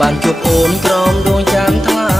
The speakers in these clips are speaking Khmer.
បានជួបអូនក្រោមដួងច័ន្ទថ្លា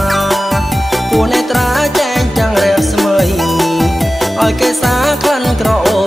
គួរអ្នកត្រាចែងចាំងរះស្មីឲ្យគេសាខាន់ក្រអូ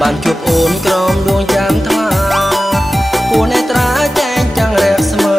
បានជួបអូនក្រមដួងចាំថ្លាគួរអ្នកត្រាចែងចាំងរះស្មី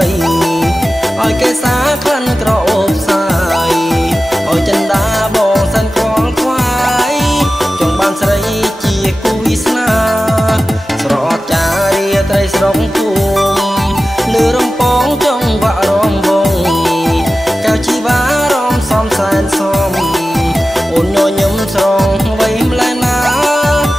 ឲ្យគេសាខ្លាន់ក្រអូបសាយឲ្យចិនដាបងសិនខលខ្វាយចង់បានស្រីជាគូវាសនាស្រអត់ចារីត្រីស្រុកភូមិលឺរំ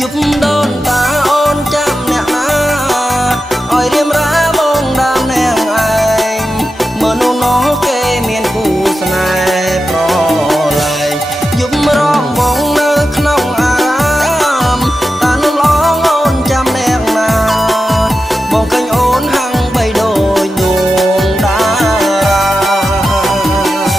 giúp đỡ.